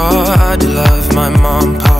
saw I do love my mom, pa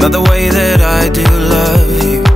Not the way that I do love you.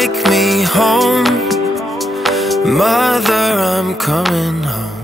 take me home, Mother, I'm coming home.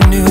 the new